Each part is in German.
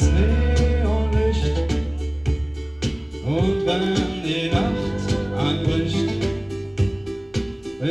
ins Neonlicht. Und wenn die Nacht anbricht,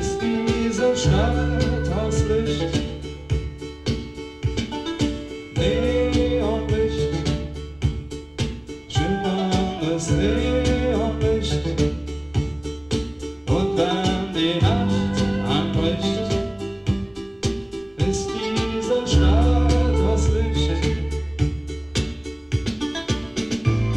ist diese Stadt